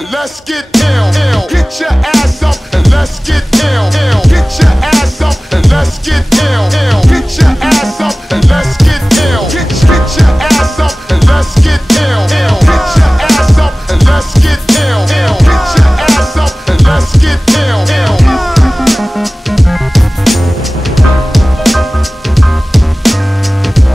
and let's get down. down. Get your ass up and let's get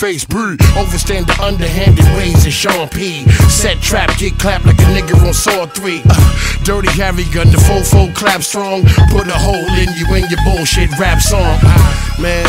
face. Brr. Overstand the underhanded ways of Sean P. Set trap, get clapped like a nigga on Saw 3. Uh, dirty Harry gun, the fofo clap strong. Put a hole in you in your bullshit rap song. Ah, man.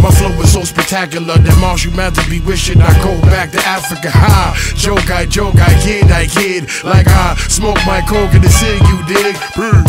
My flow is so spectacular that Marshall Mathers be wishing I go back to Africa. Ha! Joke, I joke, I kid, I kid. Like I smoke my coke in the city, you dig? Brr.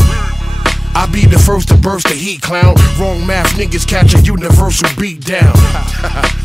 I be the first to burst the heat, clown. Wrong math, niggas catch a universal beat down.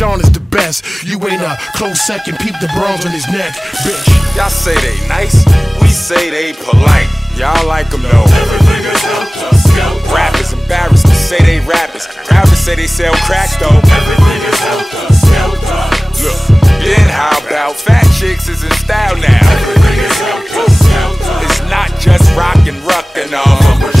Sean is the best. You ain't a close second. Peep the bronze on his neck, bitch. Y'all say they nice, we say they polite. Y'all like them though. Everything is helter skelter. Rappers embarrassed to say they rappers. Proud to say they sell crack though. Everything is helter skelter. Look, then how about fat chicks is in style now? Everything is helter skelter. It's not just rock and rock and all. With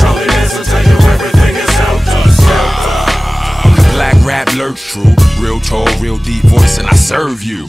Charlie Manson, tell you everything is helter skelter. Black rap lurks true, real tall, real deep voice, and I serve you.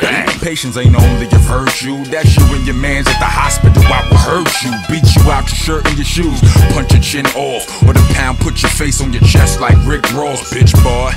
Bang. Patience ain't only of virtue. That's you and your mans at the hospital. I will hurt you, beat you out your shirt and your shoes, punch your chin off, or the pound put your face on your chest like Rick Ross, bitch boy.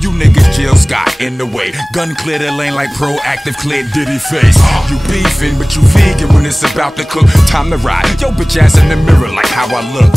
You niggas Jill Scott in the way. Gun clear the lane like Proactiv clear Diddy face. You beefing, but you vegan when it's about to cook. Time to ride. Yo, bitch ass in the mirror like how I look.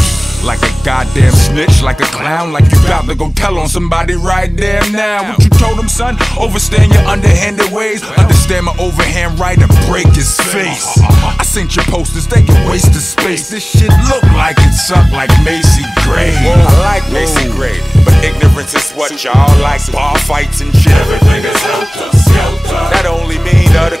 Like a goddamn snitch, like a clown, like you got to go tell on somebody right there now. What you told him, son? Overstand your underhanded ways. Understand my overhand right and break his face. I sent your posters, they can waste the space. This shit look like it suck like Macy Gray. I like Macy Gray, but ignorance is what y'all like. Bar fights and shit. Everything is helter skelter. That only mean utter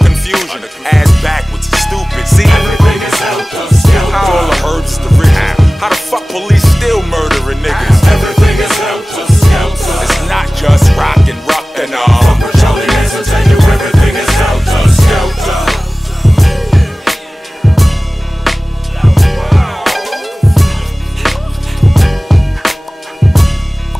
confusion. Ass backwards, stupid. See, Everything is helter how all the herbs is the rich. How the fuck police still murdering niggas? Is helter skelter. It's not just rock and rock and all.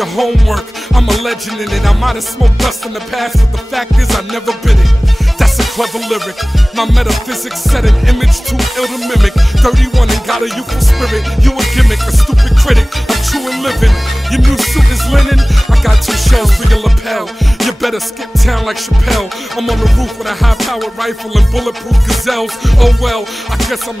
Your homework. I'm a legend in it. I might have smoked dust in the past, but the fact is I never been it. That's a clever lyric. My metaphysics set an image too ill to mimic. 31 and got a youthful spirit. You a gimmick, a stupid critic. I'm true and living. Your new suit is linen. I got two shells for your lapel. You better skip town like Chappelle. I'm on the roof with a high powered rifle and bulletproof gazelles. Oh well, I guess I'm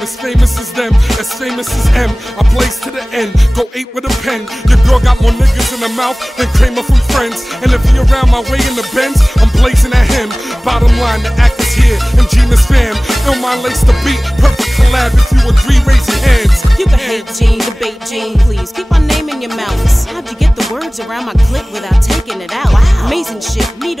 as famous as them, as famous as M. I blaze to the end, go eight with a pen. Your girl got more niggas in her mouth than Kramer from Friends. And if he around my way in the Benz, I'm blazing at him. Bottom line, the act is here, and Gina's fam. Illmind lace the beat, perfect collab. If you agree, raise your hands. You can hate Jean, debate Jean, please. Keep my name in your mouth. How'd you words around my clip without taking it out? Wow. Amazing shit, neat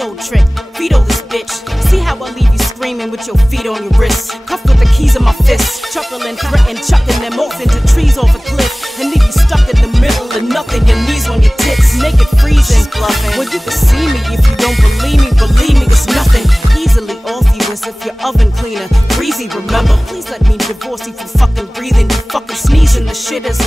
old trick. Veto this bitch. See how I leave you screaming with your feet on your wrists. Cuffed with the keys in my fists. Chuckling, threatening, chucking them off into trees off a cliff. And leave you stuck in the middle of nothing. Your knees on your tits, naked, freezing. Bluffing. Well, you can see me if you don't believe me. Believe me, it's nothing. Easily off you as if your oven cleaner. Breezy, remember? Please let me divorce you from fucking breathing. You fucking sneezing. The shit is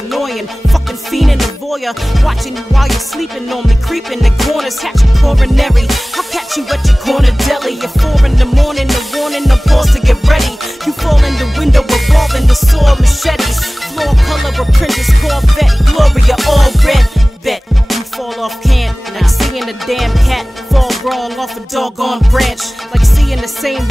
annoying. Fucking fiending voyeur. Watching you while you're sleeping on me. Creeping the corners. Catch coronary. I'll catch you at your corner deli. At four in the morning. The warning. The pause to get ready. You fall in the window. Revolving the sword machetes. Floor color apprentice. Corvette. Gloria. All red. Bet you fall off can like seeing a damn cat fall wrong off a doggone branch. Like seeing the same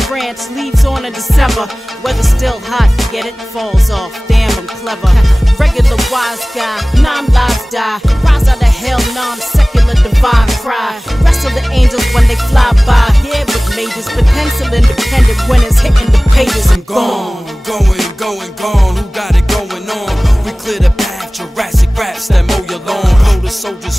branch leaves on in December. Weather still hot, get it? Falls off. Damn, I'm clever. Regular wise guy, non lives die. Rise out of hell, non secular divine cry. Rest of the angels when they fly by. Yeah, with majors, but pencil independent winners hitting the pages. I'm gone. Going, going, gone. Who got it going on? We clear the path. Jurassic raps that mow your lawn. Blow the soldier's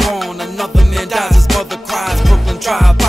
horn. Another man dies. His mother cries. Brooklyn drive-bys.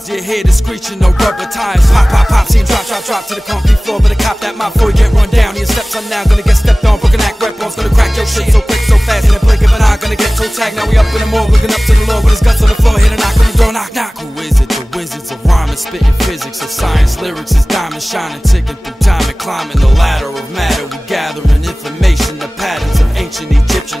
Head is screeching. No rubber tires. Pop, pop, pop. See him drop, drop, drop to the concrete floor. Better cop that mop before you get run down. Your steps are now gonna get stepped on. Broken act rep bones gonna crack your shit so quick, so fast. In the blink of an eye, gonna get toe tagged. Now we up in the morgue, looking up to the Lord with his guts on the floor. Hit a knock on the door. Knock, knock. Who is it? The wizards of rhyming, spitting physics of science. Lyrics is diamond shining, ticking through time and climbing the ladder of matter. We gathering information, the patterns of ancient Egyptian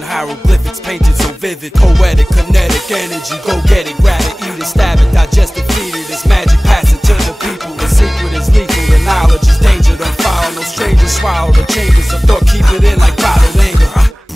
hieroglyphics painted so vivid. Poetic, kinetic energy. Go get it, grab it, eat it, stab it, digest it, feed it. It's magic, pass it to the people. The secret is lethal, the knowledge is danger. Don't follow no strangers, swallow the chambers of thought, keep it in like. Ah,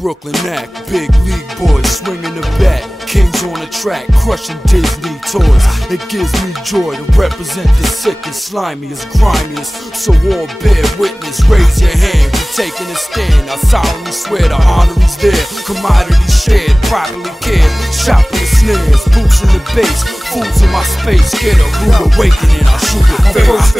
Brooklyn act, big league boys swinging the bat. Kings on the track, crushing Disney toys. It gives me joy to represent the sick and slimiest, grimiest. So all bear witness, raise your hand. We taking a stand. I solemnly swear the honor is there. Commodity shared, properly cared. Shopping the snares, boots in the bass, fools in my space. Get a rude awakening. I shoot it first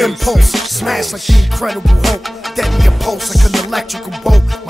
impulse, smash like the incredible Hulk. Deaden your pulse like an electrical bolt.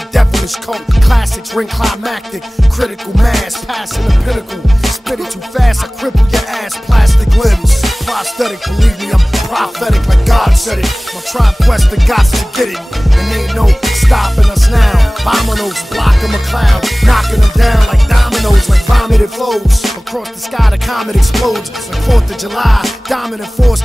My coat, classics ring climactic. Critical mass, passing the pinnacle. Spit it too fast, I cripple your ass. Plastic limbs, prosthetic. Believe me, I'm prophetic like God said it. My tribe quest the gods to get it, and ain't no stopping us now. Vominos, blocking cloud, knocking them down like dominoes, like vomited flows. Across the sky, the comet explodes. The 4th of July, dominant force,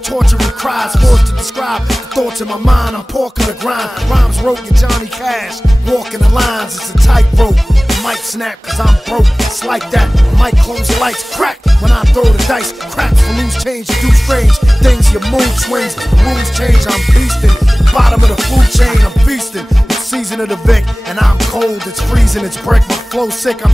torturing cries, forced to describe the thoughts in my mind. I'm porking the grind. Rhymes wrote your Johnny Cash, walking the lines, it's a tightrope. Mic snap, cause I'm broke. It's like that. Mic close the lights, crack when I throw the dice. Cracks for loose change, you do strange things. Your mood swings, the rules change. I'm beasting. Bottom of the food chain, I'm feasting. Season of the Vic, and I'm cold. It's freezing, it's break. My flow sick, I'm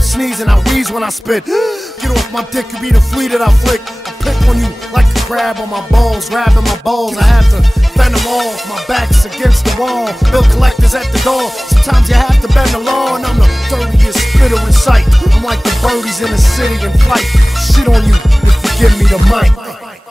sneezing. I wheeze when I spit. Get off my dick, you be the flea that I flick. I pick on you like a crab on my balls, grabbing my balls. I have to bend them off. My back's against the wall. Bill collectors at the door. Sometimes you have to bend the law, and I'm the dirtiest spitter in sight. I'm like the birdies in the city in flight. Shit on you if you give me the mic.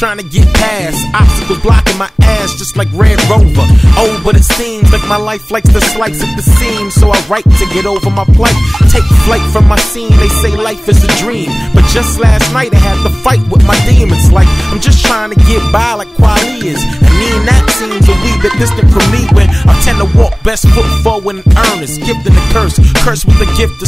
Trying to get past. Obstacles blocking my ass, just like Red Rover. Oh, but it seems my life likes to slice at the seam, so I write to get over my plight. Take flight from my scene, they say life is a dream. But just last night I had to fight with my demons, like I'm just trying to get by like Kweli is. And me and that seems a wee bit distant from me when I tend to walk best foot forward in earnest. Gifting the curse, curse with the gift to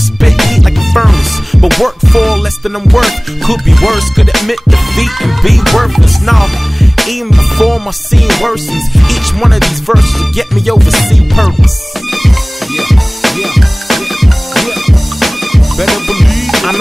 spit heat like a furnace. But work for less than I'm worth, could be worse, could admit defeat and be worthless. Now, even before my scene worsens, each one of these verses will get me over see purpose.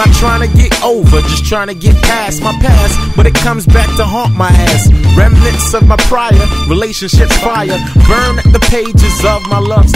Not trying to get over, just trying to get past my past. But it comes back to haunt my ass. Remnants of my prior relationships fire. Burn the pages of my love's.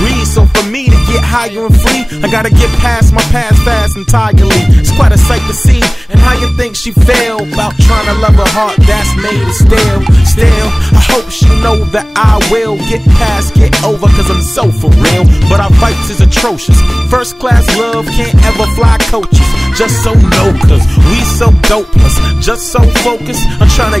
Read, so for me to get higher and free, I gotta get past my past fast entirely. It's quite a sight to see, and how you think she feel about trying to love a heart that's made of steel. Still, I hope she know that I will get past, get over, cause I'm so for real. But our fights is atrocious. First class love can't ever fly coaches. Just so no, cause we so dopeless. Just so focused on trying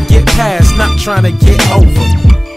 to get past, not trying to get over.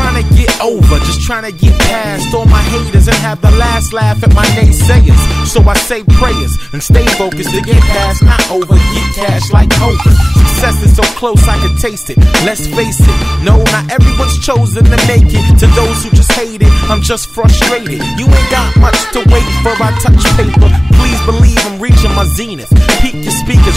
Trying to get over, just trying to get past all my haters and have the last laugh at my naysayers. So I say prayers and stay focused to get past, not over, get cash like Hova. Success is so close I can taste it. Let's face it, no, not everyone's chosen to make it. To those who just hate it, I'm just frustrated. You ain't got much to wait for. I touch paper. Please believe I'm reaching my zenith. Peak your speakers,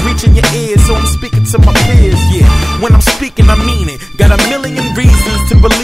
reaching your ears, so I'm speaking to my peers. Yeah, when I'm speaking, I mean it. Got a million reasons to believe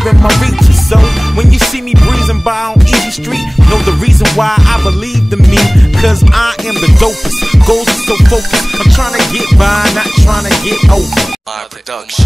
millions are in my reach. So when you see me breezing by on Easy Street, know the reason why I believe in me. Cause I am the dopest. Goals are so focused. I'm trying to get by, not trying to get over. My production.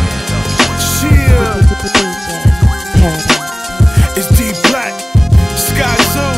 Yeah. It's D Black, Sky Zoo,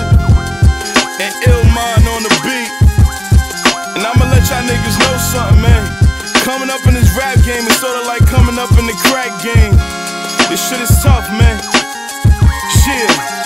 and Illmind on the beat. And I'ma let y'all niggas know something, man. This shit is tough, man. Yeah.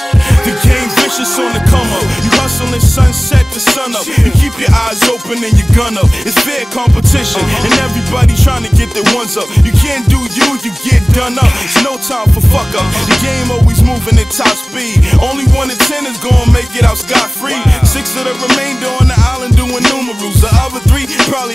The game vicious on the come up. You hustling sunset to sun up. You keep your eyes open and your gun up. It's fair competition, and everybody trying to get their ones up. You can't do you, you get done up. It's no time for fuck up. The game always moving at top speed. Only one in ten is gonna make it out scot free. Six of the remainder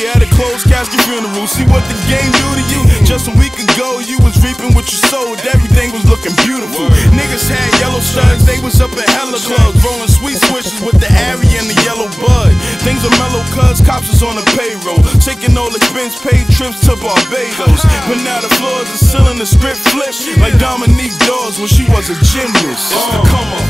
had a closed casket funeral. See what the game do to you? Just a week ago, you was reaping what you sowed. Everything was looking beautiful. Niggas had yellow studs, they was up at hella clubs, rolling sweet swishes with the Ari and the yellow bud. Things are mellow, cuz cops is on the payroll, taking all expense paid trips to Barbados. But now the floors are ceiling, the script flips like Dominique Dawes when she was a gymnast. It's the come up,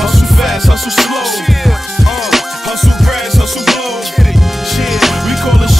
hustle fast, hustle slow. Uh, hustle grass, hustle blow.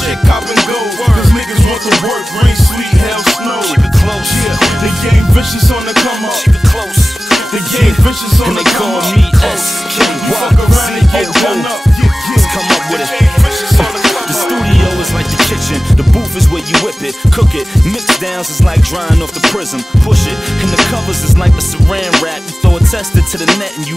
Yeah, we call cop and go. Cause niggas want to work, rain, sleet, hell, snow. Keep it close. Yeah, the game vicious on the come up. Keep it close. The game vicious on And the they come call up. me You fuck around and get done up. Come up with it. The game vicious on the come The up. studio is like the kitchen, the booth is where you whip it, cook it. Mix downs is like drying off the prism, push it. And the covers is like a saran wrap. You throw a tester to the net and you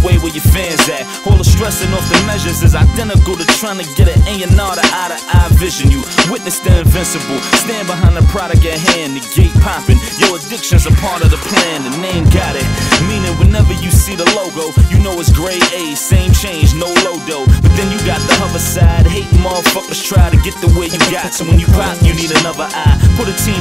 weigh where your fans at. All the stressing off the measures is identical to trying to get an A&R to eye to eye vision. You witness the invincible, stand behind the product at hand, the gate popping. Your addiction's a part of the plan, the name got it. Meaning whenever you see the logo, you know it's grade A, same change, no logo. But then you got the other side, hating motherfuckers try to get the way you got. So when you pop, you need another eye. Put a team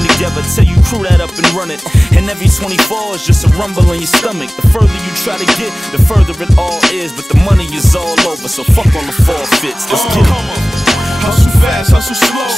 together, tell you crew that up and run it. And every 24 is just a rumble in your stomach. The further you try to get, the further it all is. But the money is all over, so fuck all the forfeits. Let's Uh, get it. come on. Hustle fast, hustle slow.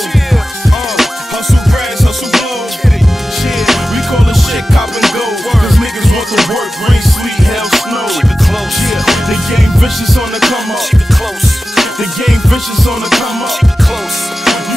Uh, hustle grass, hustle blow. Yeah, we call it shit cop and go. Cause niggas want to work, rain, sleet, hell, snow. Keep it close. Yeah, the game vicious on the come up. Keep it close. The game vicious on the come up. Keep it close.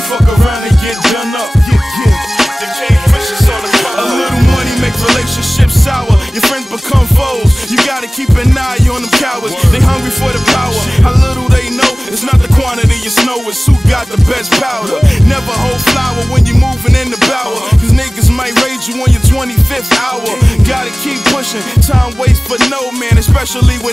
You fuck around and get done up. Yeah, yeah. The vicious on the. A little money make relationships sour. Your friends become foes. You gotta keep an eye on them cowards. They hungry for the power. How little they know it's not the quantity of snow, it's who got the best powder. Never hold flour when you moving in the bower. Cause niggas might raid you on your 25th hour. Gotta keep pushing, time waits for no man, especially when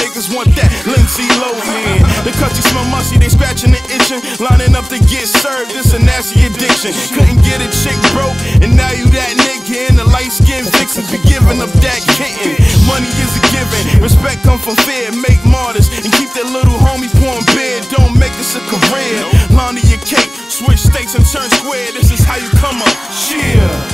niggas want that Lindsay Lohan. The cuts smell musty, they scratching and itching, lining up to get served. This a nasty addiction. Couldn't get a chick broke, and now you that nigga in the light skin vixens be giving up that kitten. Money is a given, respect come from fear. Make martyrs and keep that little homie pouring beer. Don't make this a career. Launder your cake, switch states and turn square. This is how you come up. Yeah.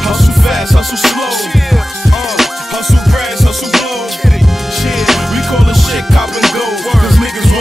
Hustle fast, hustle slow. Uh, hustle grass, hustle blow. Yeah. We call this shit cop and go. Want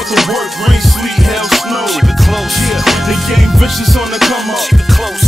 to work, rain, sleet, hell, snow. Keep it close. Yeah. The game vicious on the come up. Keep it close.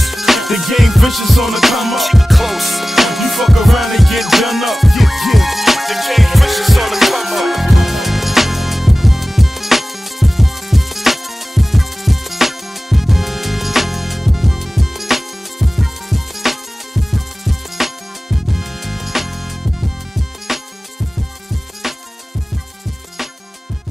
The game vicious on the come up. Keep it close. You fuck around and get done up.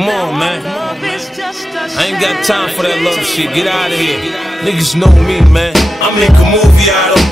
Come on, man. I ain't got time for that love shit. Get out of here. Niggas know me, man. I make a movie out of.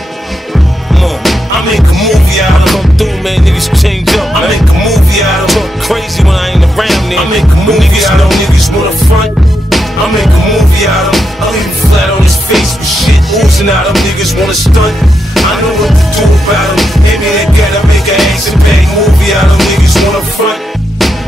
Come on. I make a movie out of. I come through, man. Niggas change up. Man. I make a movie out of. Talk crazy when I ain't around there. I make a movie niggas out of. Niggas wanna front. I make a movie out of. I leave him flat on his face with shit oozing out of. Niggas wanna stunt. I know what to do about him. Hit me that guy, I make an action bag movie out of. Niggas wanna front.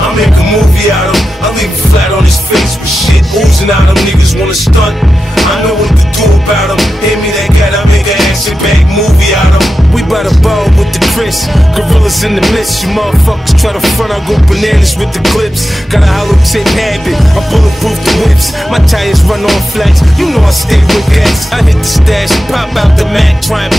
I make a movie out of him. I leave him flat on his face with shit oozing out of him. Niggas wanna stunt. I know what to do about him. Hit me that guy, I make an action bag movie out of him. We by the ball with the Chris. Gorillas in the midst. You motherfuckers try to front, I go bananas with the clips. Got a hollow tip habit. I bulletproof the whips. My tires run on flats. You know I stay with gas. I hit the stash, pop out the mat, try and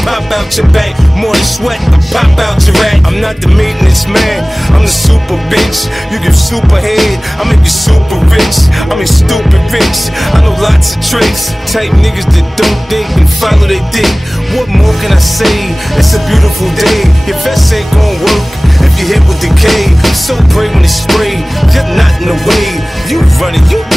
pop out your back. More than sweat, I pop out your rack. I'm not the maintenance man. I'm the super bitch. You give super head, I make you super rich. I mean stupid rich. I know lots of tricks. Type niggas that don't think and follow they dick. What more can I say? It's a beautiful day. Your vest ain't gon' work if you hit with K. So pray when it's spray. You're not in the way. You running, you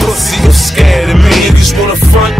pussy, you scared of me. Niggas wanna front.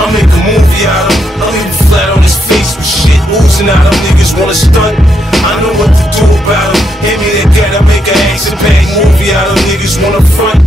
I make a movie out of him. I leave him flat on his face with shit oozing out of. Niggas wanna stunt. I know what to do about him. Hit me that I make an action packed movie out of. Niggas wanna front.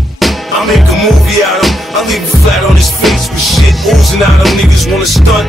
I make a movie out of him. I leave him flat on his face with shit oozing out of. Niggas wanna stunt.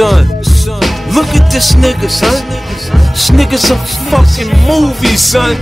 Son, look at this nigga, son. This nigga's a fucking movie, son.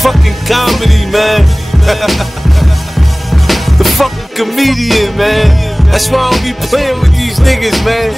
Fucking comedy, man. the fucking comedian, man. That's why I don't be playing with these niggas, man.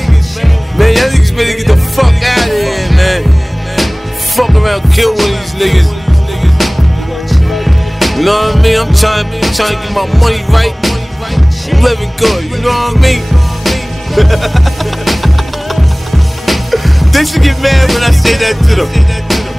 Man, y'all niggas better get the fuck out of here, man. Fuck around, kill one of these niggas. You know what I mean? I'm trying, trying to get my money right. I'm living good, you know what I mean? They should get mad when I say that to them.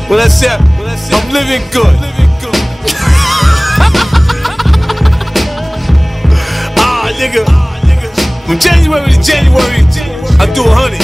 When I say I'm living good. ah, nigga. From January to January, I do a hundred.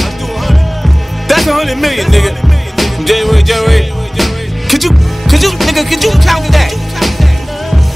That's a hundred million, nigga. From January to January. Could you, could you, nigga, could you count that?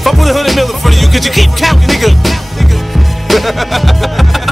If I put a hundred million in front of you, could you keep counting, nigga?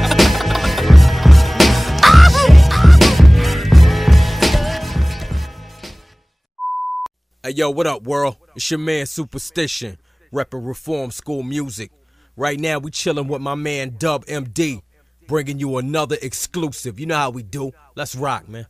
Hey yo, what up, world? It's your man Supastition, repping Reform School Music. Right now, we chilling with my man Dub MD, bringing you another exclusive. You know how we do. Let's rock, man.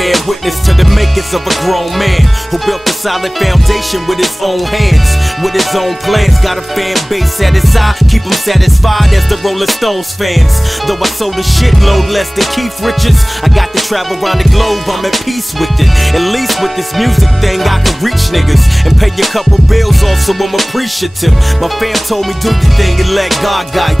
Bear witness to the makers of a grown man who built a solid foundation with his own hands, with his own plans. Got a fan base at his side, keep him satisfied as the Rolling Stones fans. Though I sold a shitload less than Keith Richards, I got to travel around the globe, I'm at peace with it. At least with this music thing, I can reach niggas and pay a couple bills off, so I'm appreciative. My fam told me do your thing and let God guide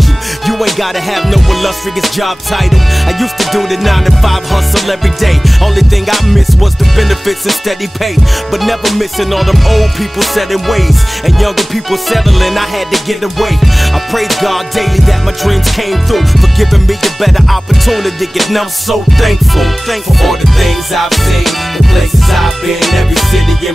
you. You ain't gotta have no illustrious job title. I used to do the 9 to 5 hustle every day. Only thing I missed was the benefits and steady pay. But never missing all them old people setting ways. And younger people settling, I had to get away. I praise God daily that my dreams came through. For giving me a better opportunity. And I'm so thankful. Thankful for all the things I've seen, the places I've been, every city in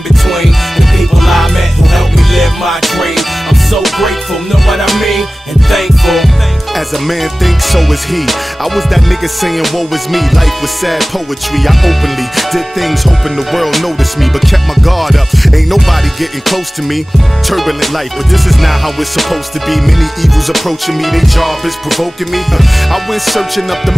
between. The people I met who helped me live my dream. I'm so grateful, know what I mean? Thankful. As a man thinks, so is he. I was that nigga saying, woe is me. Life was sad poetry. I openly did things hoping the world noticed me, but kept my guard up. Ain't nobody getting close to me. Turbulent life, but this is not how it's supposed to be. Many evils approaching me, they job is provoking me. I went searching up them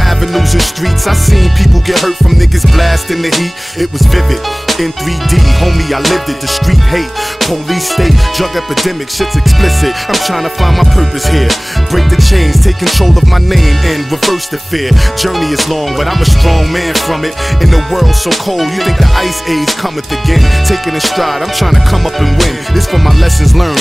avenues and streets. I seen people get hurt from niggas blasting the heat. It was vivid. In 3D, homie, I lived it. The street hate, police state, drug epidemic, shit's explicit. I'm trying to find my purpose here. Break the chains, take control of my name, and reverse the fear. Journey is long, but I'm a strong man from it. In the world so cold, you think the ice age cometh again. Taking a stride, I'm trying to come up and win. This for my lessons learned,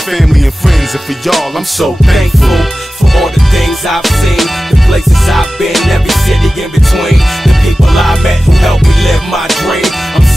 family and friends, and for y'all, I'm so thankful. for all the things I've seen, the places I've been, every city in between, the people I met who helped me live my dream.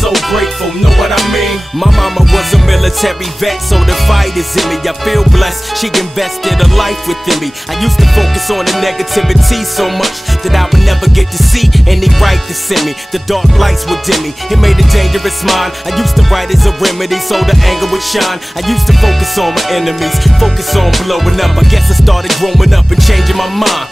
So grateful, know what I mean? My mama was a military vet, so the fight is in me. I feel blessed, she invested her life within me. I used to focus on the negativity so much that I would never get to see any right to send me. The dark lights would dim me, it made a dangerous mind. I used to write as a remedy so the anger would shine. I used to focus on my enemies, focus on blowing up. I guess I started growing up and changing my mind.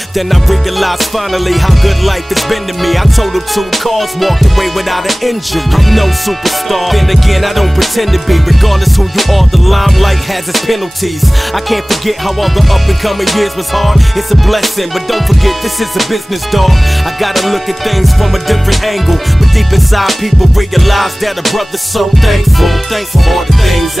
Then I realized finally how good life has been to me. I totaled two cars, walked away without an injury. No superstar. Then again, I don't pretend to be. Regardless who you are, the limelight has its penalties. I can't forget how all the up and coming years was hard. It's a blessing, but don't forget this is a business, dog. I gotta look at things from a different angle. But deep inside, people realize that a brother's so thankful. Thankful for all the things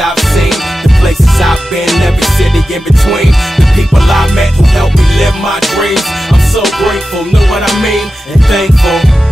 I've seen, the places I've been, every city in between, the people I met who helped me live my dreams. I'm so grateful, know what I mean? And thankful.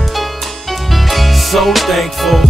So thankful.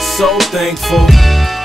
So thankful.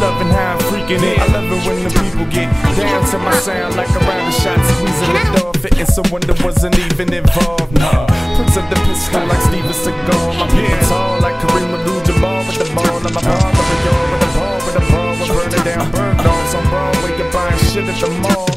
Loving how I'm freaking it. I love it when the people get down to my sound like a round of shots, squeezing the door, fitting someone that wasn't even involved. Nah, Prince of the pistol like Steven Seagal. My people tall like Kareem Abdul-Jabbar with the ball on my palm. With a yard with a ball with a ball. We're burning down bird dogs on Broadway. You're buying shit at the mall.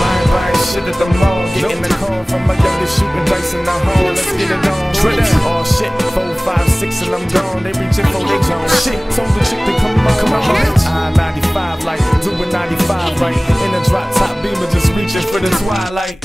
Buying, buying shit at the mall. Getting the call from my youngest shooting dice in the hall. Let's get it on. Trip. Oh shit, four, five, six, and I'm gone. They reaching for their zone. Shit, told the chick to come on. Come on. I 95 like doing 95 right. In a drop top beamer, just reaching for the twilight.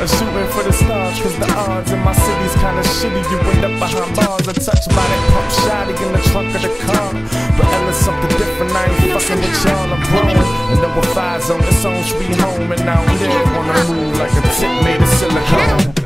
A shooting for the stars, cause the odds in my city's kinda shitty. You end up behind bars, I touch by that pump shotty in the trunk of the car. But Ella's something different, I ain't fucking with y'all, I'm grown. And number five's on its own sweet home, and I don't live on the move like a tip made of silicone.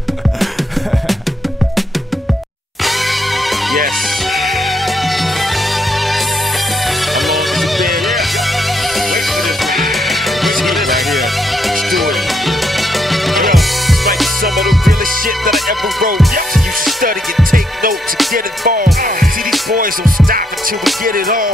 Shit that I ever wrote. So you should study and take notes and get involved. See, these boys don't stop until we get it all.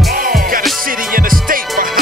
Got a city and a state behind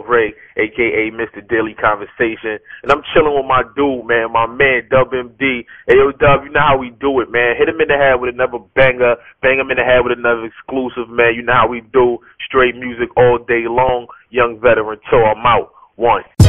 Torae, aka Mr. Daily Conversation. And I'm chilling with my dude, man, my man Dub MD. Hey yo Dub, you know how we do it, man. Hit him in the head with another banger, bang him in the head with another exclusive, man. You know how we do. Straight music all day long. Young veteran tour. I'm out. One. Get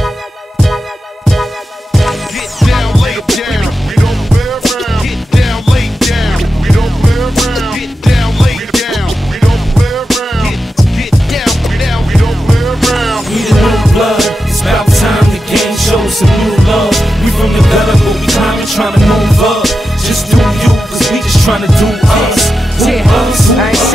down, lay down. We don't play around. Get down, lay down. We don't play around. Get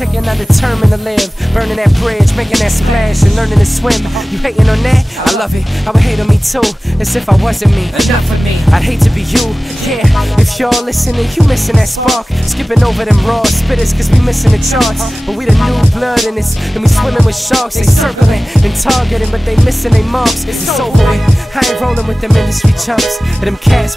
years of blood. politicking. I'm determined to live. Burning that bridge, making that splash, and learning to swim. You hating on that? I love it. I would hate on me too, as if I wasn't me. Enough of me. I'd hate to be you. Yeah, if y'all listening, you missing that spark. Skipping over them raw spitters, cause we missing the charts. But we the new blood in this, and we swimming with sharks. They circling and targeting, but they missing their marks. It's over with. I ain't rolling with them industry chumps. And them cats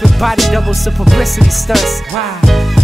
with body doubles for publicity stunts. Why?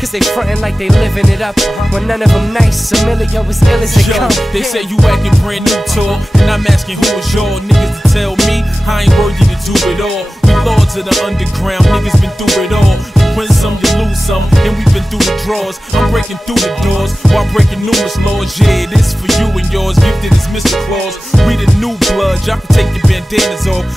Cause they frontin' like they living it up. When none of them nice, Emilio as ill as they Yo, come. they say you acting brand new tour, and I'm asking who is y'all niggas to tell me I ain't worthy to do it all. We lords of the underground, niggas been through it all. Win some, you lose some, and we've been through the draws. I'm breaking through the doors while breaking numerous laws. Yeah, this for you and yours, gifted as Mr. Claus. We the new blood, y'all can take your bandanas off,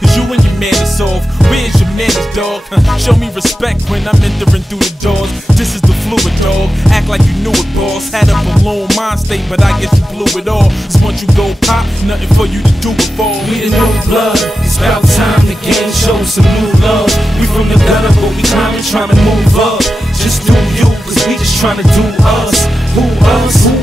cause you and your man is off. Where's your manners, dog? Show me respect when I'm entering through the doors. This is the fluid, dog. Act like you knew it, boss. Had a balloon mind state, but I guess you blew it all. Cause once you go pop, nothing for you to do before. We the new blood. It's about time the game shows some new love. We from the gutter, but we climbing, trying to move up. Just do you, cause we just trying to do us. Who us? Who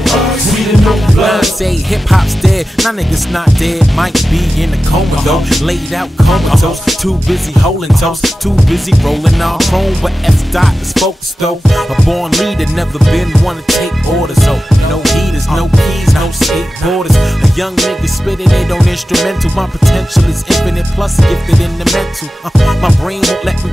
us? We the new blood. Say hip hop's dead, my niggas not dead. Might be in a coma though, laid out comatose. Too busy holding toast, too busy rolling on chrome. But F dot is focused though. A born leader, never been one to take orders. So no heaters, no keys, no skateboarders. A young nigga spitting it on instrumental. My potential is infinite, plus gifted in the mental. Uh, my brain won't let me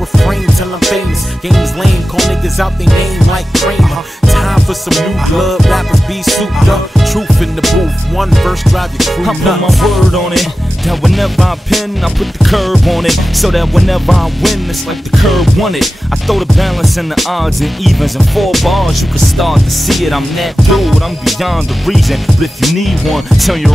refrain till I'm famous. Games lame, call niggas out their name like Kramer. Time for some new blood, rappers be souped up. Truth in the booth, one verse drive your crew I put nuts. my word on it. That whenever I pin, I put the curb on it. So that whenever I win, it's like the curb won it. I throw the balance in the odds and evens. and four bars, you can start to see it. I'm that dude, I'm beyond the reason. But if you need one, turn your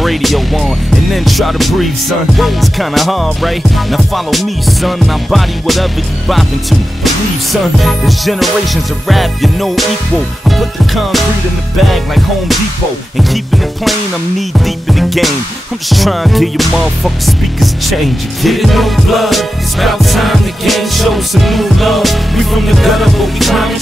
radio on and then try to breathe, son. It's kinda hard, right? Now follow me, son. I body whatever you bopping to. Believe, son. There's generations of rap, you're no equal. I put the concrete in the bag like Home Depot. And keeping it plain, I'm knee deep in the game. I'm just trying to your motherfucking speakers change. Get it? new blood. It's about time the game shows some new love. We from the gutter, but we climbing,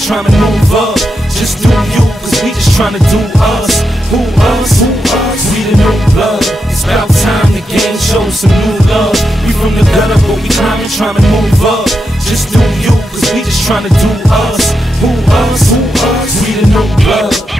trying to move up. Just do you, cause we just trying to do us. Who us? Who us? We the new blood. It's about time the game shows some new love. We from the gutter, but we climbing, trying to move up. Just do you, cause we just trying to do us. Who us? Who us? We the new blood.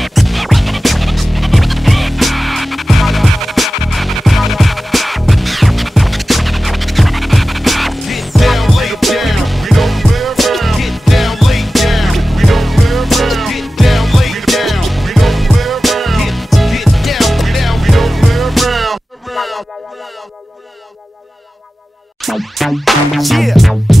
Yeah.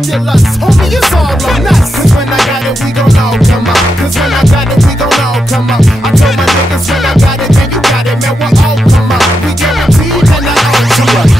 ridiculous. Homie, it's all on us. Cause when I got it, we gon' all come up. Cause when I got it, we gon' all come up. I told my niggas when I got it, then you got it, man. We'll all come up. We guaranteed and I own to us.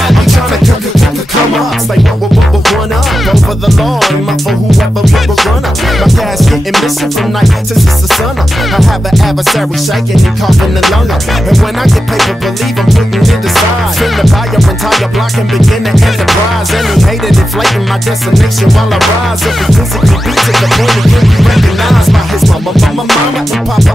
I'm tryna come, up. It's like what, what, what, what, one up. Over the lawn, my for whoever, whoever run up. My cash getting missing from night since it's the sun up. I have an adversary shaking and coughing the lung up. And when I get paper, believe I'm putting it aside. Send the buyer entire block and begin to enterprise. Any hated inflating my destination while I rise. If he physically beat to the point can be recognized by his mama, mama, mama, and papa,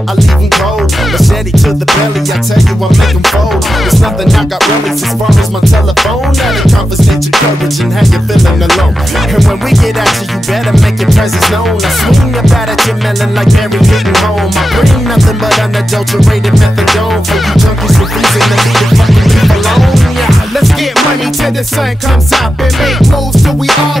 I leave him cold. Machete to the belly, I tell you I make him fold. There's nothing I got relics as far as my telephone. Now the your courage and have you feeling alone. And when we get at you, you better make your presence known. I swing bat at your melon like Barry hitting home. I bring nothing but unadulterated methadone for you junkies refusing to leave the fucking leave alone. Let's get money till the sun comes up and make moves till we all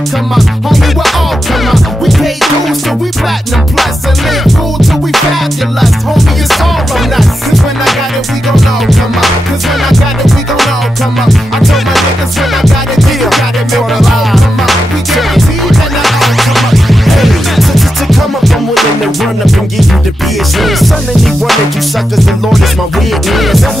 come up. Homie, we all come up. We pay dues till we platinum plus and live cool till we fabulous. Homie, it's all on us. Cause when I got it, we gon' all come up. Cause when I got it, we gon' all come up. I told my niggas when I got it, you got it, man, we all come up. We guaranteed that I come up. Hey, to, to, to come up, I'm willing to run up and give you the business. Son, one of you suckers, the Lord my witness. Of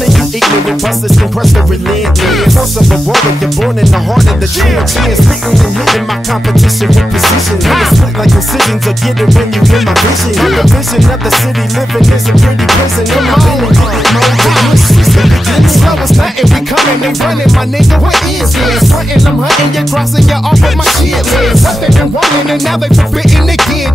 you ignorant busters crush the relentless. Force of a warrior, born in the heart of the trenches. Spitting and hitting my competition with precision. Niggas split like decisions, or get it when you hear my vision. The vision of the city living is a pretty prison. In my belly, get it this. Slow as nothing, we coming, they running, my nigga. What is this? Frontin', I'm hunting, you're crossing, you're off of my shit list. What they been wanting, and now they forbidden again.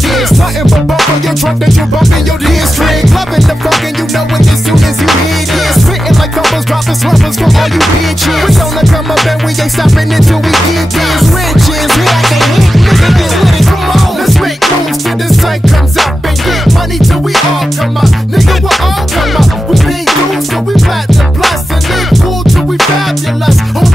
This nothing but bump on your truck that you bump in your district. Loving the fucking, you know it as soon as you hear this. Spitting like thumpers, dropping slumpers for all you bitches. We gonna come up and we ain't stopping until we get this. Riches, we like a hit, nigga, get with it, come on. Let's make moves till the sun comes up and get money till we all come up. Nigga,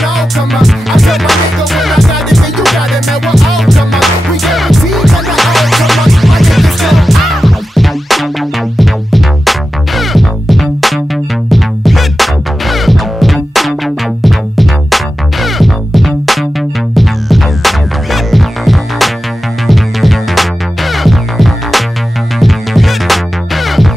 we come up. I tell my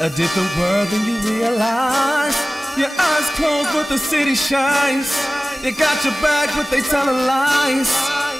A different world than you realize. Your eyes closed, but the city shines. They got your back, but they telling lies.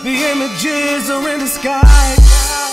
The images are in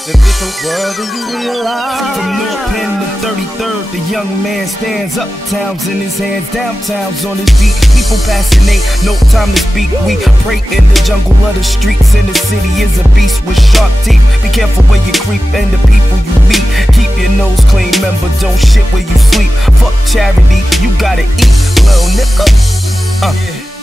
disguise. A world than you realize. From North Penn to 33rd, the young man stands up. Towns in his hands, downtowns on his feet. People passing, no time to speak. We pray in the jungle of the streets, and the city is a beast with sharp teeth. Be careful where you creep and the people you meet. Keep your nose clean, remember, don't shit where you sleep. Fuck charity, you gotta eat, little nigga. Uh.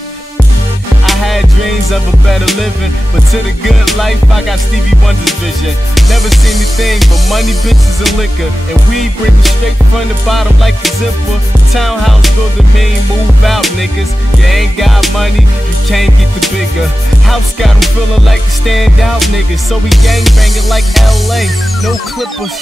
I had dreams of a better living, but to the good life, I got Stevie Wonder's vision. Never seen anything but money, bitches, and liquor. And we bring it straight from the bottom like a zipper. Townhouse building mean, move out, niggas. You ain't got money, you can't get the bigger. House got them feeling like the standout niggas, so we gang banging like LA, no clippers.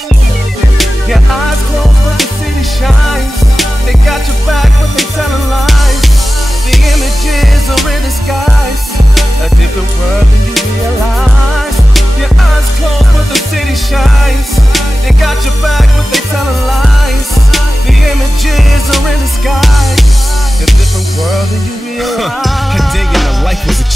Your eyes closed, but the city shines. They got your back, but they telling lies. The images are in disguise. A different world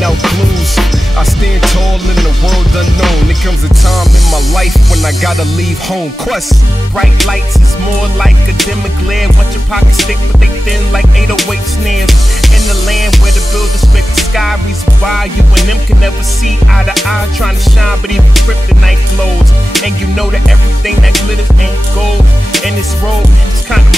no clues. I stand tall in the world unknown. There comes a time in my life when I gotta leave home. Quest. Bright lights is more like a dimmer glare. Watch your pockets stick, but they thin like 808 snares. In the land where the builders spit the sky, reason why you and them can never see eye to eye trying to shine, but even kryptonite glows. And you know that everything that glitters ain't gold. And this road is kinda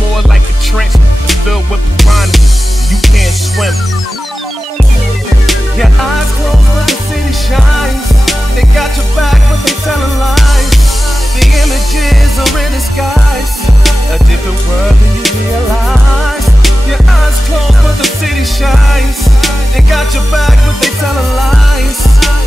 more like a trench filled with piranhas. You can't swim. Your eyes closed, but the city shines. They got your back, but they telling lies. The images are in disguise. A different world than you realize. Your eyes closed, but the city shines. They got your back, but they telling lies.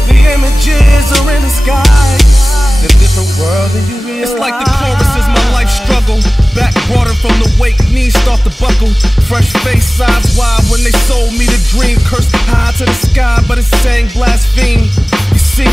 The images are in disguise. A different world than you realize. It's like the chorus is my life struggle. Back water from the wake, knees start to buckle. Fresh face, eyes wide when they sold me the dream. Cursed high to the sky, but it's saying blaspheme. You see,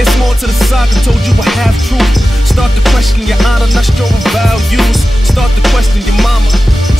it's more to the saga. Told you a half truth. Start to question your honor, not your values. Start to question your mama.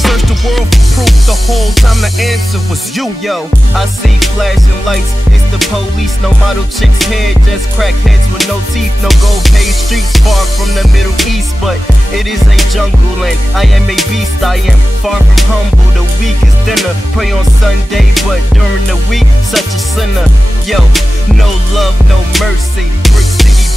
Search the world for proof. The whole time the answer was you. Yo, I see flashing lights. It's the police, no model chicks head, just crackheads with no teeth, no gold paved streets. Far from the Middle East, but it is a jungle and I am a beast. I am far from humble. The weak is dinner. Pray on Sunday, but during the week, such a sinner. Yo, no love, no mercy. Brick City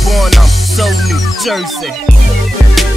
born, I'm so New Jersey.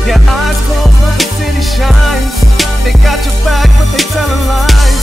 Your eyes closed, but the city shines. They got your back, but they telling lies.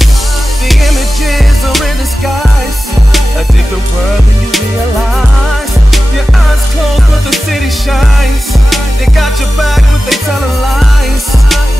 The images are in disguise. A different world than you realize. Your eyes closed, but the city shines. They got your back, but they telling lies.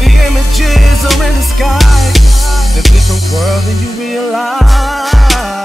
The images are in disguise. A different world than you realize.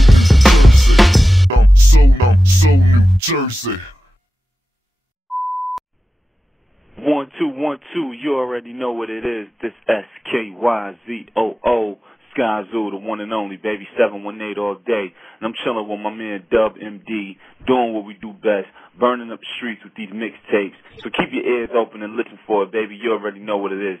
Baby seven one eight all day, and I'm chilling with my man Dub MD, doing what we do best, burning up the streets with these mixtapes. So keep your ears open and listen for it, baby. You already know what it is.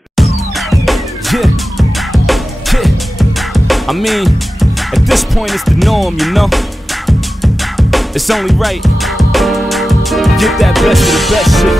Yeah. Yeah. I mean, at this point, it's the norm, you know? It's only right. Get that best of the best shit.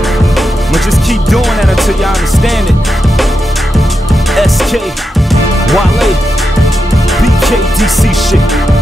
But just keep doing that until y'all understand it. SK, Wale, BKDC shit.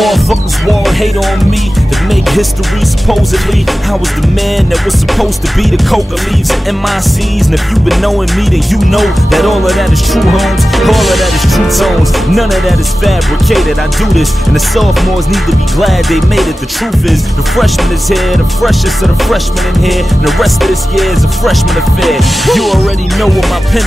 Motherfuckers want hate on me to make history supposedly. I was the man that was supposed to be the coca leaves and MICs. And if you've been knowing me, then you know that all of that is true homes, all of that is true tones. None of that is fabricated. I do this, and the sophomores need to be glad they made it. The truth is, the freshman is here, the freshest of the freshmen in here, and the rest of this year is a freshman affair. You already know what my pen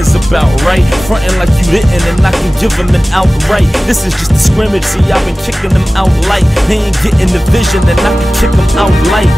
is about, right? Frontin' like you didn't, and I can give them an outright. This is just a scrimmage, see, I've been kicking them out light. They ain't getting the vision, then I can kick them out light.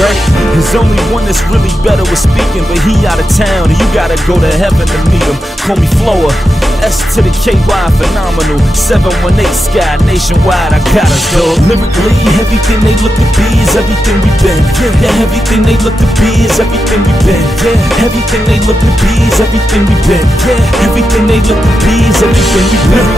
Right? There's only one that's really better with speaking, but he out of town, and you gotta go to heaven to meet him. Call me Flower. S to the KY, phenomenal. 718 Sky, nationwide, I got us, dog. Lyrically, everything they look to be is everything we've been. Yeah, everything they look to be is everything we've been. Yeah, everything they look to be is everything we've been. Yeah, everything they look to be is everything we've been.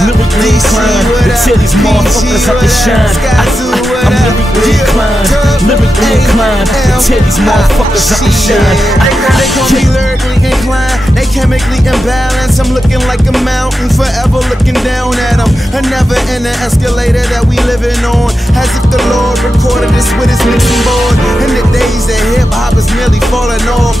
Lyrically lyrically inclined. To tell these motherfuckers how to shine. I, I, I'm lyrically inclined, lyrically inclined. To tell these motherfuckers how to shine. I, They call me lyrically inclined, they chemically imbalanced. I'm looking like a mountain, forever looking down at them. A never ending escalator that we living on. As if the Lord recorded this with his mixing board. In the days that hip hop is nearly falling off,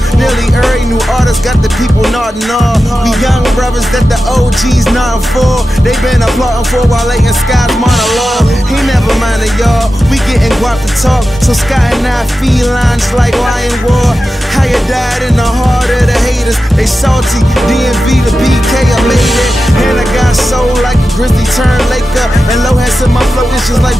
nearly every new artist got the people nodding off. We young brothers that the OGs nodding for. They been applauding for while they in Sky's monologue. He never minded y'all. We getting guap to talk, so Sky and I felines like lion war. How you died in the heart of the haters. They salty. DMV to BK, I made it. And I got soul like a grizzly turned Laker. And low hats in my flow is just like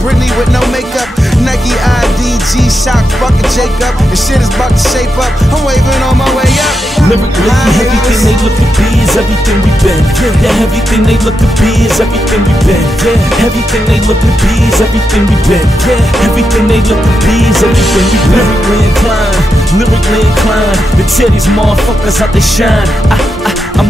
Britney with no makeup. Nike IDG shock, fucking Jacob. And shit is about to shape up. I'm waving on my way up. Lyrically, everything they look to be is everything we've been. Yeah, everything they look to be is everything we've been. Yeah, everything they look to be is everything we've been. Yeah, everything they look to be is everything we've been. Lyrically inclined, lyrically inclined. To tear these motherfuckers out they shine. I, I, I'm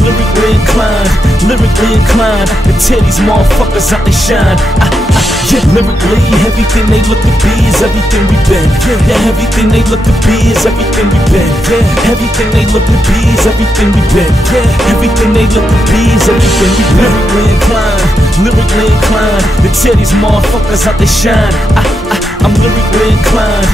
lyrically inclined, lyrically inclined. To tear these motherfuckers out they shine. I, I, yeah, lyrically, everything they look to be is everything we've been. Yeah, everything they look to be is everything we've been. Yeah, everything they look to be is everything we've been. Yeah, everything they look to be is everything we've been. Lyrically inclined, lyrically inclined. To tear these motherfuckers out they shine. I, I, I'm lyrically inclined,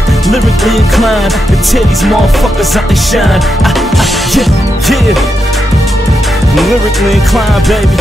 lyrically inclined. To tear these motherfuckers out they shine. I, I, yeah, yeah. Lyrically inclined, baby.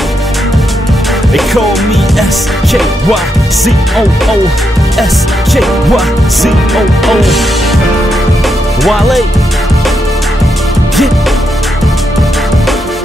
They call me S K Y Z O O S K Y Z O O. Wale. Yeah.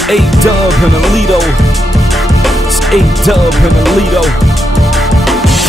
A Dub and Alito. It's A Dub and Alito.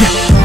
Yeah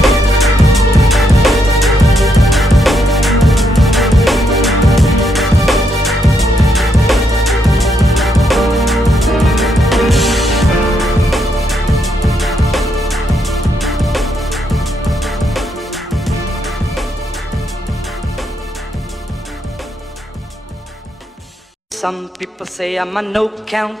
Some people say I'm a no count,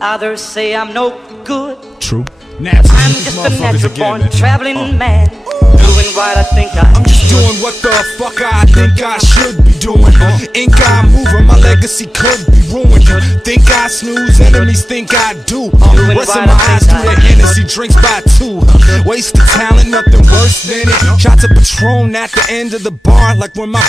others say I'm no good. True. I'm just a natural born traveling uh. man, doing what I think I I'm just doing what the fuck I think I should be doing. Ain't got moving, my legacy could be ruined. Think I snooze, enemies think I do. Resting my eyes through the Hennessy, drinks by two. Waste of talent, nothing worse than it. Shots of Patron at the end of the bar, like when my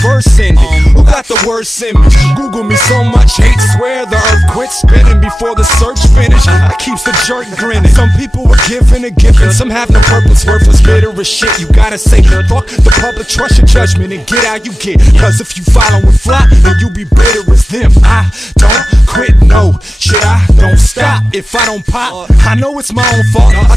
verse ended. Who got the worst image? Google me so much hate, swear the earth quit spinning before the search finished. I keeps the jerk grinning. Some people were given a gift, some have no purpose, worthless, bitter as shit. You gotta say, fuck the public, trust your judgment and get how you get. Cause if you follow and flop, then you be bitter as them. I don't quit, no. Shit, I don't stop. If I don't pop, I know it's my own fault. I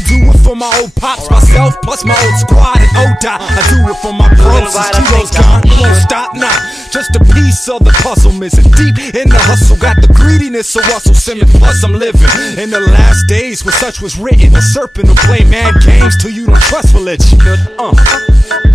do it for my old pops, myself, plus my old squad and ODOT. I do it for my bros, since Kilo's gone. It won't stop now. Just a piece of the puzzle missing. Deep in the hustle, got the greediness of Russell Simmons. Plus, I'm living in the last days where such was written. A serpent will play mad games till you don't trust religion. Uh.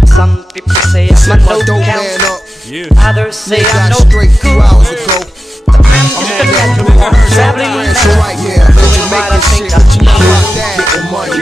Some people say I'm a no count, others say I'm no good. I'm just a natural born traveling man, So right here, doing what I think I you know about that. Getting money,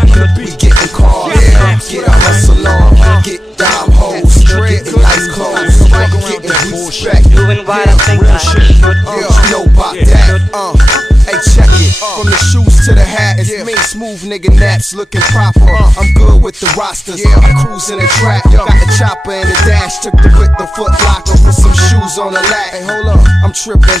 we getting cars, yeah. Get a hustle on, get dime hoes, getting nice clothes, getting respect. Doing what I think I should. Yeah, you know about that. Uh, hey, check it. From the shoes to the hat, it's me, smooth nigga naps, looking proper. I'm good with the rosters. I'm cruising the track. Got the chopper in the dash, took the whip, the foot locker, put some shoes on the lap. Hey, hold up, I'm tripping.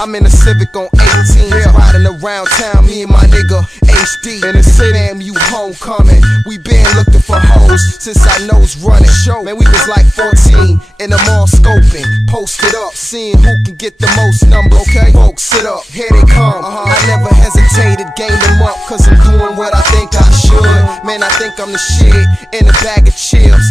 I'm in a Civic on 18, riding around town. Me and my nigga HD in the city. Damn, you homecoming. We been looking for hoes since I nose running. Show. Man, we was like 14 in the mall scoping, posted up, seeing who can get the most numbers. Okay, folks, sit up, here they come. Uh-huh. I never hesitated, gained them up, cause I'm doing what I think I should. Man, I think I'm the shit in a bag of chips.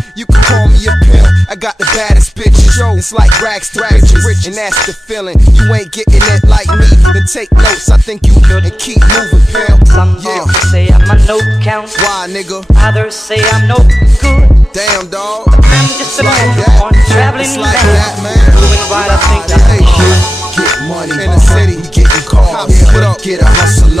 You can call me a pimp, I got the baddest bitches. It's like rags to riches, and that's the feeling. You ain't getting it like me, then take notes. I think you and keep moving, pimp. Some Yeah. say I'm a no count, Why, nigga? others say I'm no good. Damn, dog. I'm just a natural born traveling It's like man, that, man. doing what I think I Hey, get money. In the city, getting cars. Put up, get a hustle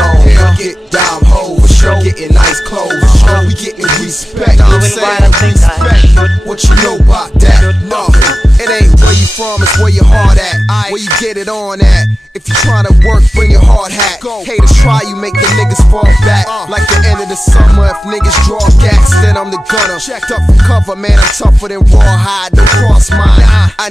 on, get dime hoes, getting nice clothes. We getting respect. I'm Doing saying what I think I respect. What you know about that? Nothing. It ain't where you from, it's where your heart at. Where you get it on at. If you tryna work, bring your hard hat. Haters try, you make the niggas fall back. Uh. Like the end of the summer, if niggas draw gas, then I'm the gunner. Checked up for cover, man, I'm tougher than rawhide. Don't cross mine. I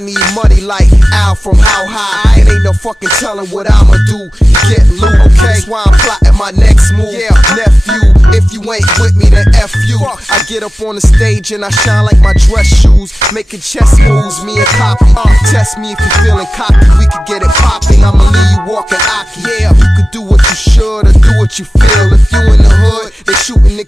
need money like Al from How High. It ain't no fucking telling what I'ma do. Get loot, okay? That's why I'm plotting my next move. Yeah, nephew, if you ain't with me, then F you. I get up on the stage and I shine like my dress shoes. Making chess moves, me a copy. Test me if you feeling cocky. we could get it popping. I'ma leave you walking Aki. Yeah, you could do what you should or do what you feel. If you in the hood, they shooting to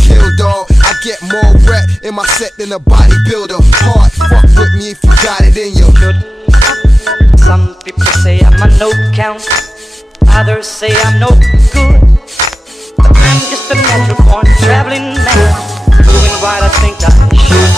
kill, dog. I get more rep in my set than a bodybuilder. Hard, fuck with me if you got it in you. Some people say I'm a no count, others say I'm no good. I'm just a natural born traveling man, doing what I think I should.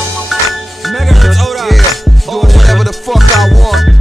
Megahertz, hold. Yeah, doing whatever the fuck I want.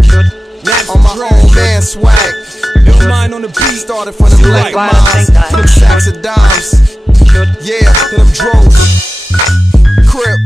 On my own man swag. Your mind on the beat. Started from the black to them sacks of dimes. Yeah, to them droves. Crip.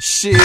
Shit.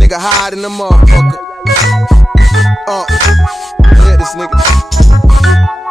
Nigga hide in the motherfucker. Uh. Yeah, this nigga.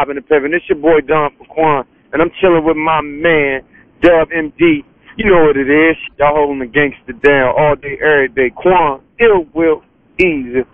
What's poppin' the Pippin? It's your boy Don Paquan, and I'm chilling with my man, Dub MD. You know what it is. Y'all holding the gangster down all day, every day. Quan, ill will, easy.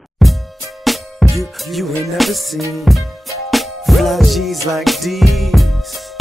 You, you ain't never seen fly G's like these.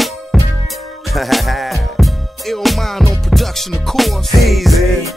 Ill mind on production, of course. Hazy.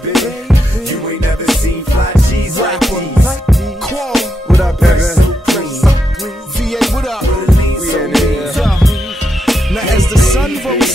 You ain't never seen fly G's like these. Quan. What up,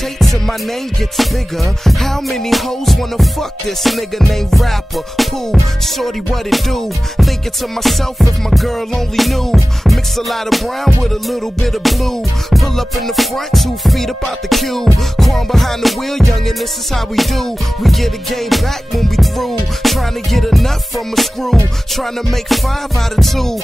sun and my name gets bigger, how many hoes wanna fuck this nigga named Rapper? Pooh, shorty, what it do? Thinking to myself if my girl only knew. Mix a lot of brown with a little bit of blue. Pull up in the front, two feet up out the queue. Quan behind the wheel, young, and this is how we do. We get a game back when we through. Trying to get a nut from a screw. Trying to make five out of two.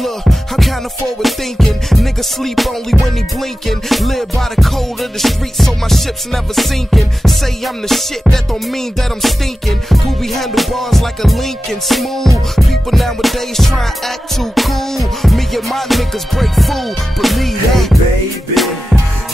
Look, I'm kinda forward thinking. Nigga sleep only when he blinking. Live by the code of the streets, so my ship's never sinking. Say I'm the shit, that don't mean that I'm stinking. Who we handle bars like a Lincoln, smooth. People nowadays try to act too cool. Me and my niggas break fool, believe that. Hey, baby,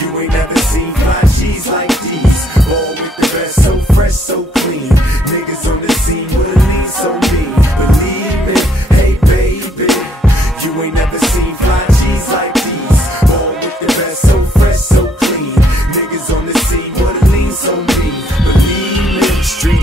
you ain't never seen fly G's like these. All with the best, so fresh, so clean. Niggas on the scene with a lean so mean. Believe me, hey, baby, you ain't never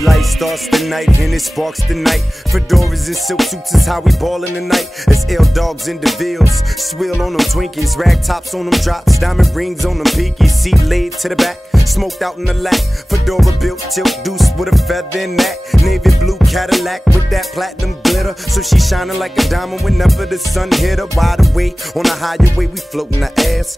light starts the night and it sparks the night. Fedoras and silk suits is how we ball in the night. It's L dogs in the vills, swill on them Twinkies, rag tops on them drops, diamond rings on them peakies, seat laid to the back, smoked out in the lap. Fedora built tilt deuce with a feather in that. Navy blue Cadillac with that platinum glitter, so she shining like a diamond whenever the sun hit her. Wide awake on a higher way, we floating the ass.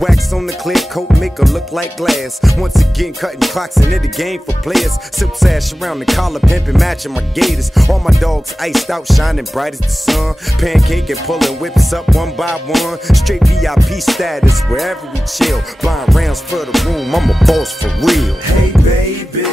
Wax on the clear coat, make her look like glass. Once again, cutting clocks into the game for players. Silk sash around the collar, pimping, matching my gators. All my dogs iced out, shining bright as the sun. Pancake and pulling whips up one by one. Straight VIP status wherever we chill. Blind rounds for the room, I'm a boss for real. Hey, baby.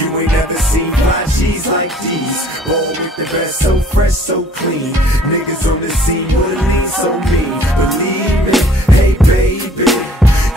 You ain't never seen fly G's like these. All with the best, so fresh, so clean. Niggas on the scene a lean so mean. Believe me, hey baby.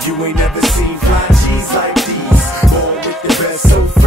You ain't never seen fly G's like these. All with the best, so fresh,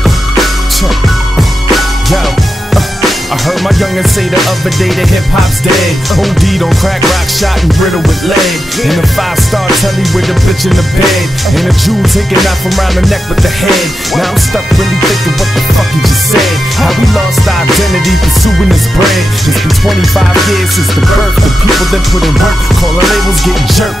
the neck with the head. Now I'm stuck really thinking what the fuck he just said. How we lost our identity pursuing this bread. It's been 25 years since the birth. The people that put in work, calling labels getting jerked.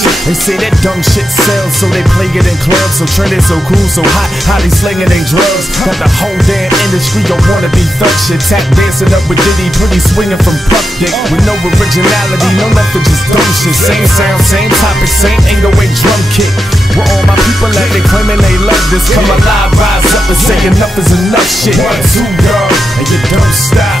They say that dumb shit sells, so they play it in clubs. So trendy, so cool, so hot, how they slinging they drugs. Got the whole damn industry, don't wanna be thug shit. Tap dancing up with Diddy, pretty swinging from puff dick. With no originality, no nothing, just dumb shit. Same sound, same topic, same 808 drum kick. Where all my people at, they claiming they love this. Come alive, rise up and say enough is enough shit. One, two, dog, and you don't stop.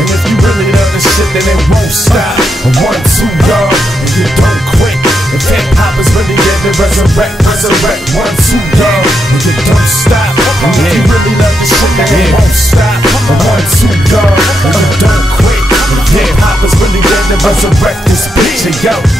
And if you really love this shit, then it won't stop. One, two, dog, and you don't quit. If hip hop is really there to resurrect, resurrect. One, two, dog, and you don't stop. And if you really love this shit, then it won't stop. One, two, dog, and you don't quit. If hip hop is really there to resurrect this bitch, and yo.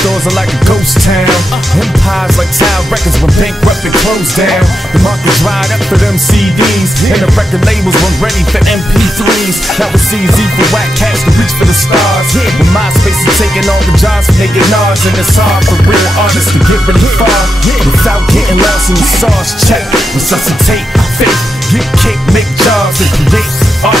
Stores are like a ghost town. Empires like Tower Records when bankrupt and closed down. The market dried up for them CDs, and the record labels weren't ready for MP3s. Now it's easy for whack cats to reach for the stars. When MySpace is taking all the jobs from naked Nas, and it's hard for real artists to get really far without getting lost in the sauce. Check, resuscitate faith, get cake, make jobs, and create art.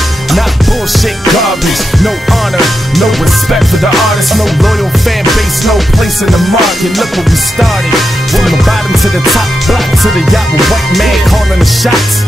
Not bullshit garbage. No honor, no respect for the artist, no loyal fan base, no place in the market. Look what we started. From the bottom to the top, block to the yacht with white man calling the shots.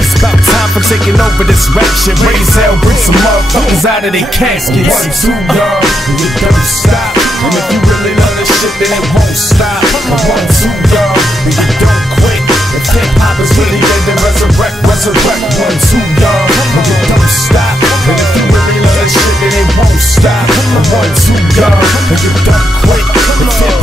It's about time for taking over this rap shit. Raise hell, bring some motherfuckers out of their caskets. One, two, dog, and you don't stop. And if you really love this shit, then it won't stop. One, two, dog, and you don't quit. If hip hop is really dead, then resurrect, resurrect. One, two, dog, and you don't stop. And if you really love this shit, then it won't stop. One, two, dog, and you don't quit. If hip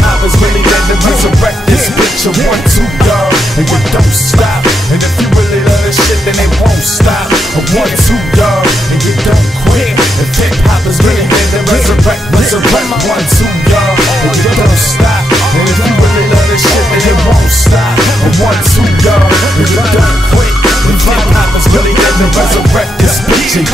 hop is really dead, then resurrect this bitch. A one, two, dog, and you don't stop. And if you really love this shit, then it won't stop. A one, two, dog, and you don't quit. If hip hop is really dead, then resurrect, resurrect. One, two, dog, and you don't stop. And if you really love this shit, then it won't stop. A one, two, dog, and you don't quit. If hip hop is really dead, then resurrect this bitch. And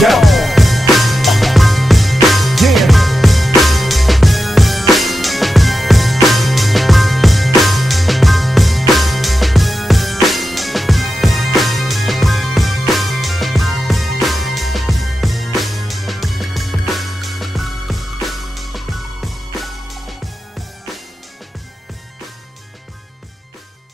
yo.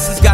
Misses got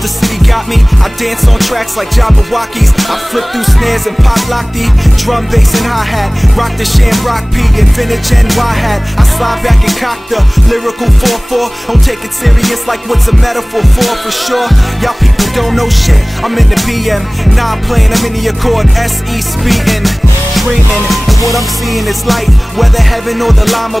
me. I dance on tracks like Jabberwockies. I flip through snares and pop lock the drum, bass, and hi hat. Rock the Shamrock P and vintage NY hat. I slide back and cock the lyrical 4-4. Don't take it serious like what's a metaphor for, for sure. Y'all people don't know shit. I'm in the BM, nah, I'm playing, I'm in the Accord SE speeding. Dreaming, and what I'm seeing is light. Whether heaven or the Lima,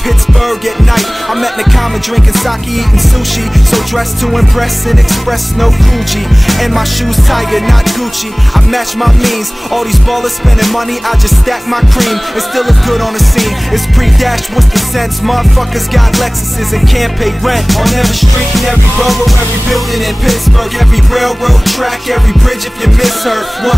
Pittsburgh at night. I'm at Nakama drinking sake, eating sushi. So dressed to impress and express no Gucci. And my shoes Tiger, not Gucci. I match my means. All these ballers spending money, I just stack my cream. And still look good on the scene. It's pre-dash, what's the sense? Motherfuckers got Lexuses and can't pay rent. On every street and every borough, every building in Pittsburgh, every railroad track, every bridge if you miss her. What?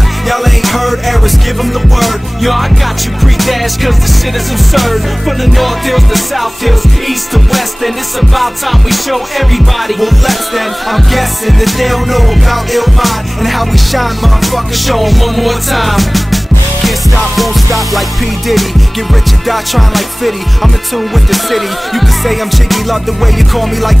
Y'all ain't heard errors, give them the word. Yo, I got you pre-dash cause the shit is absurd From the North Hills to South Hills, East to West And it's about time we show everybody Well, let's then. I'm guessing that they don't know about Illmind and how we shine, motherfucker. Show 'em one more time. Can't stop, won't stop like P. Diddy. Get rich or die trying like 50. I'm in tune with the city. You can say I'm jiggy, love the way you call me like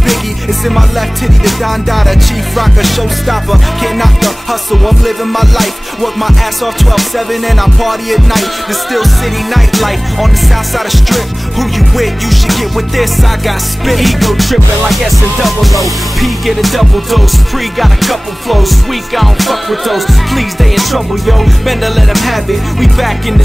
Biggie. It's in my left titty, the Don Dada, Chief Rocker, Showstopper. Can't knock the hustle, I'm living my life. Work my ass off 12-7 and I party at night. The Steel City nightlife on the south side of Strip. Who you with? You should get with this. I got spit. Ego tripping like S and double O. P get a double dose. Pre got a couple flows. Sweet, I don't fuck with those. Please, they in trouble, yo. Bender, let them have it. We back in the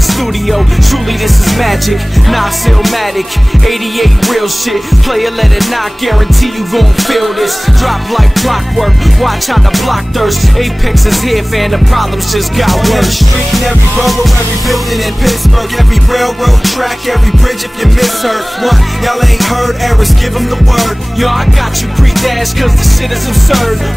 studio. Truly, this is magic. Nah, Illmatic. 88 real shit. Player, let it not guarantee you gon' feel this. Drop like clockwork. Watch how the block thirst. Apex is here, fan. The problems just got On every street every borough, every building in Pittsburgh, every railroad track, every bridge if misheard. What? Y'all ain't heard errors, give them the word. Yo, I got you pre-dash cause the shit is absurd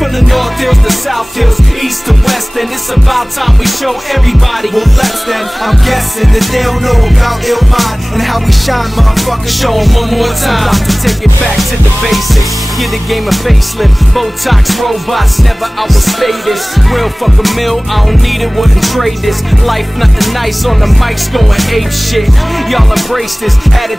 From the North Hills to South Hills, East to West And it's about time we show everybody Well, let's then. I'm guessing that they don't know about Illmind and how we shine, motherfucker. Show 'em one more time. I'm About to take it back to the basics. Give the game a facelift. Botox robots, never outstay this. Real fucking mill, I don't need it, wouldn't trade this. Life nothing nice on the mics going ape shit. Y'all embrace this, add it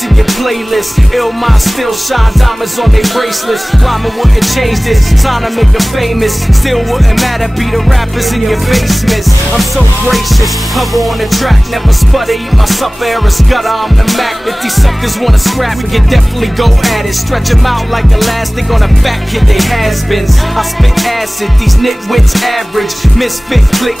to your playlist. Illmind still shine diamonds on their bracelets. Rhyming wouldn't change this. Time to make them famous. Still wouldn't matter, be the rappers in your basements. I'm so gracious, hover on the track, never sputter. Eat my supper, air is gutter. I'm the Mac. If these suckers wanna scrap, we can definitely go at it. Stretch them out like the elastic on a back hit they has-beens. I spit acid, these nitwits average. Misfit, click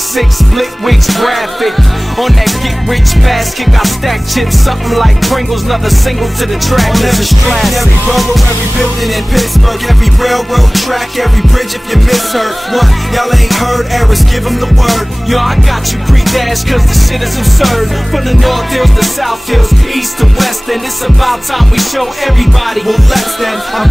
six, split wigs graphic. On that get rich fast kick, I stack chips, something like Pringles, another single to the track. On This every is street every borough, every building in Pittsburgh, every railroad track, every bridge if you misheard. What? Y'all ain't heard errors, give them the word. Yo, I got you pre-dash cause the shit is absurd From the North Hills to South Hills, East to West And it's about time we show everybody Well, let's then. I'm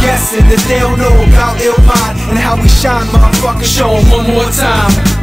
guessing that they don't know about Illmind and how we shine, motherfucker. Show one more time.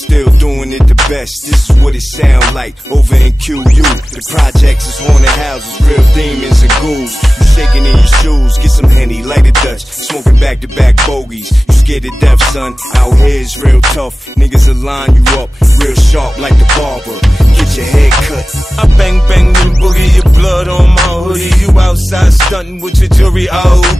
Still doing it the best. This is what it sound like over in QU. The projects is haunted houses, real demons and ghouls. You shaking in your shoes, get some henny, light a Dutch, smoking back to back bogeys. You scared to death, son. Out here is real tough. Niggas will line you up, real sharp like the barber. Get your head cut. I bang bang and boogie your blood on my hoodie. You outside stunting with your jewelry, oh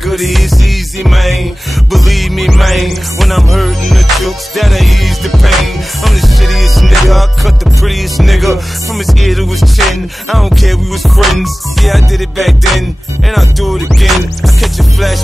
goody, it's easy, man. Believe me, man. When I'm hurting the jokes, that I ease the pain. I'm the shittiest nigga. I cut the prettiest nigga from his ear to his chin. I don't care, we was friends. Yeah, I did it back then, and I'll do it again. I catch a flashback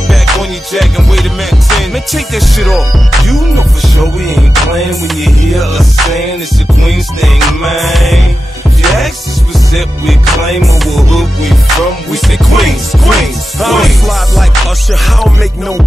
on your jack and wait a Mac 10. Man, take that shit off. You know for sure we ain't playing when you hear us saying it's a Queens thing, man. If you ask us what's up, we claim or what hood we from. We say Queens, Queens, I don't Queens. slide like Usher, I don't make no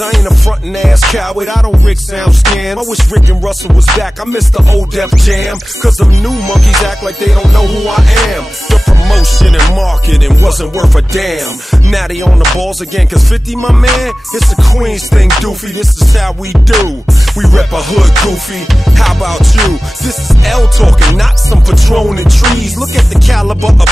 I ain't a frontin' ass coward, I don't Rick sound scam. I wish Rick and Russell was back, I miss the old Def Jam. Cause them new monkeys act like they don't know who I am. The promotion and marketing wasn't worth a damn. Now they on the balls again, cause 50, my man, it's a Queens thing, doofy. This is how we do. We rep a hood, goofy. How about you? This is L talking, not some Patron and trees. Look at the caliber of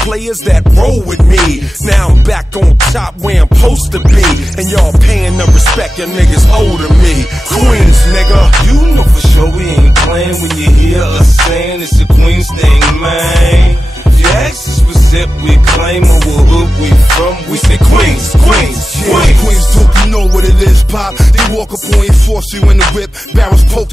players that roll with me. Now I'm back on top where I'm supposed to be. And y'all paying the respect your niggas older me. Queens, nigga. You know for sure we ain't playing when you hear us saying it's a Queens thing, man. If you ask us we claim or what hood we from. We say Queens, Queens, Queens. Queens dope, you know what it is, pop. They walk up on you, force you in the whip. Barrels poked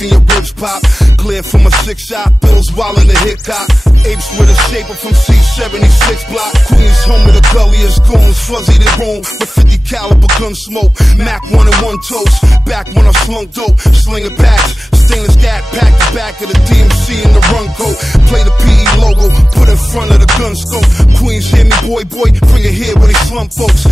in your ribs, pop. Glare from a six shot, bills while in the hip cock. Apes with a shaper from C76 block. Queens home of the gulliest goons, fuzzy they roam with 50 caliber gun smoke. Mac one and one toast, back when I slung dope, slinging packs. Stainless gat pack the back of the DMC in the run coat. Play the PE logo, put in front of the gun scope. Queens hear me, boy, boy, bring it here where they slum folks.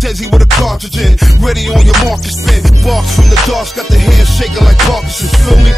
Desi with a cartridge in, ready on your market spin. Barks from the dark, got the hands shaking like Parkinson's, feel me?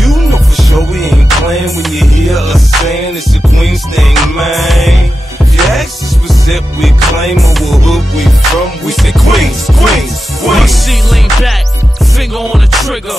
You know for sure we ain't playing when you hear us saying it's a Queens thing, man. If you ask us what's up, we claim or what hood we from. We say Queens, Queens, My Queens. seat lean back, finger on the trigger,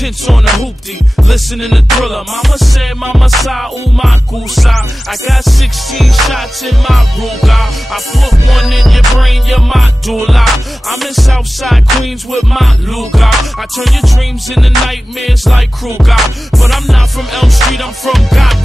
Tense on the hoopty, listening to thriller. Mama said, Mama say, ooh, my kusa. I got 16 shots in my Ruger. I put one in your brain, you're my doula. I'm in Southside Queens with my Luger. I turn your dreams into nightmares like Krueger. But I'm not from Elm Street, I'm from God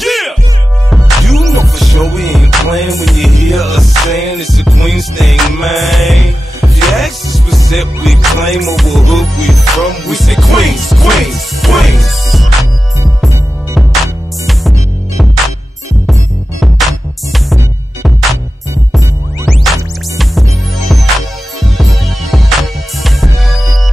Yeah! You know for sure we ain't playing when you hear us saying it's a Queens thing, man. The access we claim or what hood we from. We say Queens, Queens, Queens.